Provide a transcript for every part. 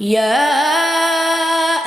يا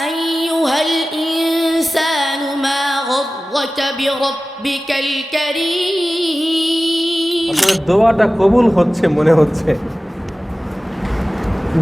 أيها الإنسان ما غرك بربك الكريم আসলে দোয়াটা কবুল হচ্ছে মনে হচ্ছে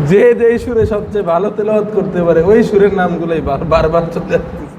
যে যে সুরে সবচেয়ে ভালো তেলাওয়াত করতে পারে ওই সুরের নামগুলোই বার- বারবার চলে আসতেছে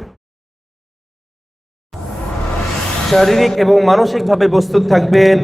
শারীরিক এবং মানসিকভাবে প্রস্তুত থাকবেন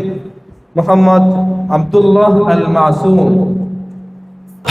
মোহাম্মদ আব্দুল্লাহ আল মাসুম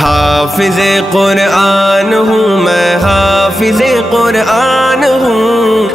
حافظ قرآن ہوں میں حافظ قرآن ہوں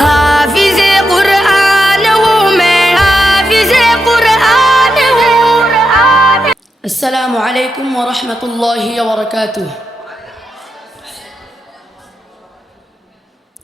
السلام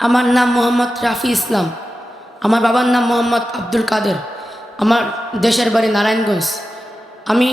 আমার নাম মোহাম্মদ রাফি ইসলাম। আমার বাবার নাম মোহাম্মদ আব্দুল কাদের। আমার দেশের বাড়ি নারায়ণগঞ্জ। আমি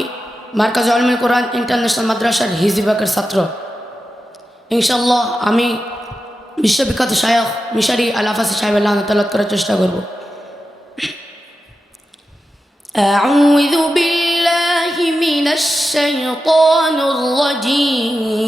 মার্কাজ আলমুল কোরআন ইন্টারন্যাশনাল মাদ্রাসার হিজিবাকের ছাত্র ইনশাল্লাহ আমি বিশ্ববিখ্যাত শায়ক মিশারি আল আফাসি সাহেবের লাহান তালাত করার চেষ্টা করব أعوذ بالله من الشيطان الرجيم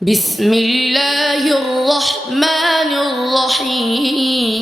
بسم الله الرحمن الرحيم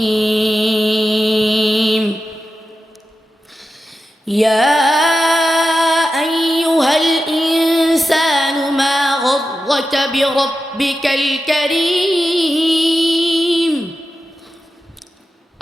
يا أيها الإنسان ما غرك بربك الكريم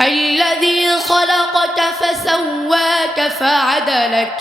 الذي خلقك فسواك فعدلك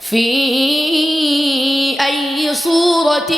في أي صورة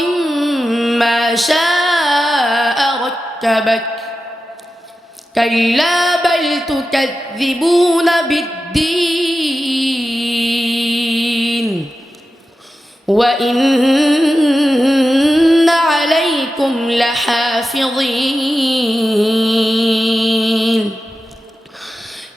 ما شاء ركبك كلا بل تكذبون بالدين وإن عليكم لحافظين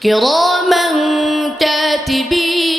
كراما كاتبين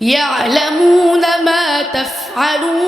يعلمون ما تفعلون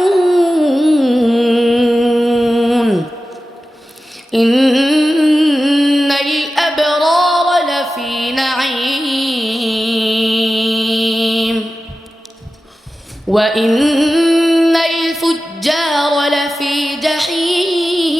إن وإن الفجار لفي جحيم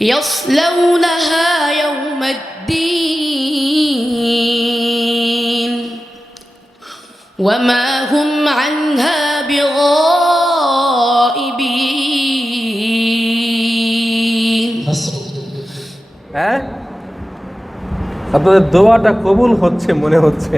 يصلونها يوم الدين وما هم عنها بغائبين হ্যাঁ আপনাদের দোয়াটা কবুল হচ্ছে মনে হচ্ছে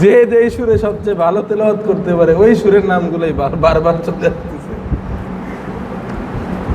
যে যে সুরে সবচেয়ে ভালো তেলাওয়াত করতে পারে ওই সুরের নামগুলোই বার- বারবার চলে আসতেছে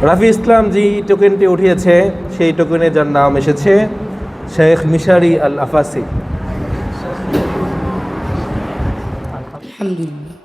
রাফি ইসলাম যে টোকেনটি উঠিয়েছে সেই টোকেনে যার নাম এসেছে শেখ মিশারি আল আফাসি الحمد لله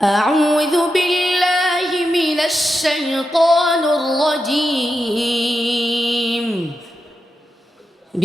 أعوذ بالله من الشيطان الرجيم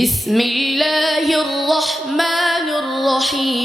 بسم الله الرحمن الرحيم.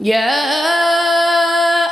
يا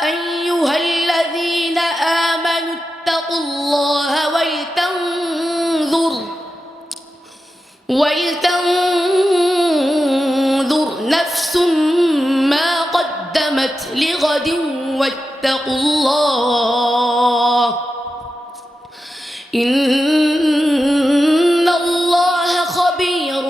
أيها الذين آمنوا اتقوا الله ولتنظر ولتنظر نفس ما قدمت لغد واتقوا الله. إن الله خبير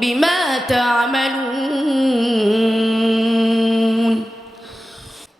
بما تعملون.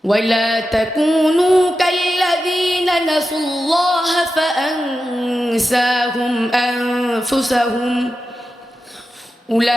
ولا تكونوا كالذين نسوا الله فأنساهم أنفسهم. أولئك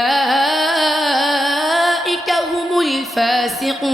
هم الفاسقون.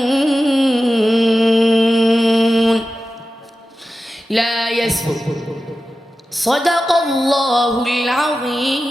صدق الله العظيم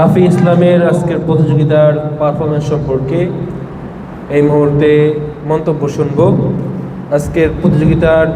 রাফি ইসলামের আজকের প্রতিযোগিতার পারফরমেন্স সম্পর্কে এই মুহূর্তে মন্তব্য শুনব আজকের প্রতিযোগিতার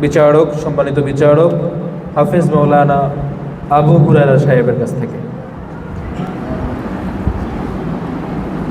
বিচারক সম্মানিত বিচারক হাফেজ মৌলানা আবু হুরারা সাহেবের কাছ থেকে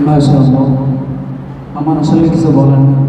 মাশাআল্লাহ আমার আসলে কিছু বলার নেই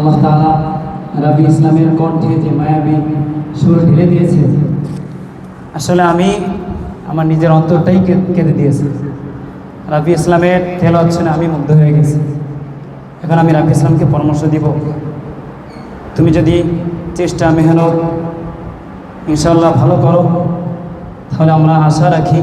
আল্লাহ তাআলা রাবি ইসলামের কণ্ঠে যে মায়াবী সুর ঢেলে দিয়েছে। আসলে আমি আমার নিজের অন্তরটাই কেঁদে দিয়েছি। রাবি ইসলামের তেল হচ্ছে না আমি মুগ্ধ হয়ে গেছি। এখন আমি রাবি ইসলামকে পরামর্শ দিব। তুমি যদি চেষ্টা, মেহনত ইনশাল্লাহ ভালো করো, তাহলে আমরা আশা রাখি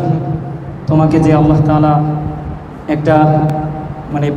তোমাকে যে আল্লাহ তাআলা একটা মানে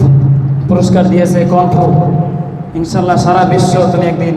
পুরস্কার দিয়েছে কণ্ঠ। ইনশাল্লাহ সারা বিশ্ব তুমি একদিন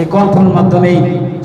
এই কণ্ঠর মাধ্যমেই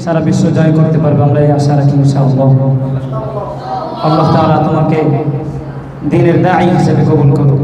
সারা বিশ্ব জয় করতে পারবে, আমরা এই আশা রাখি আল্লাহ তাআলা তোমাকে দিনের দায়ী হিসেবে কবুল করুক।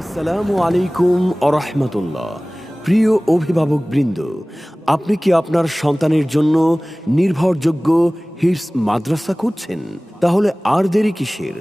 আসসালামু আলাইকুম আরহামতুল্লাহ প্রিয় অভিভাবক বৃন্দ, আপনি কি আপনার সন্তানের জন্য নির্ভরযোগ্য হিপস মাদ্রাসা খুঁজছেন? তাহলে আর দেরি কিসের?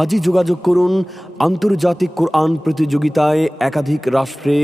আজই যোগাযোগ করুন আন্তর্জাতিক কোরআন প্রতিযোগিতায় একাধিক রাষ্ট্রে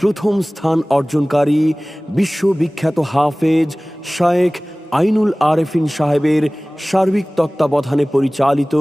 প্রথম স্থান অর্জনকারী বিশ্ববিখ্যাত হাফেজ শায়েখ আইনুল আরেফিন সাহেবের সার্বিক তত্ত্বাবধানে পরিচালিত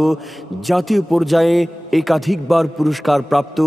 জাতীয় পর্যায়ে একাধিকবার পুরস্কার প্রাপ্ত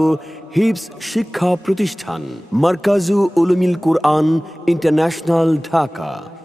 হিপস শিক্ষা প্রতিষ্ঠান মার্কাজু উলুমিল কুরআন ইন্টারন্যাশনাল ঢাকা।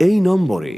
এই নম্বরে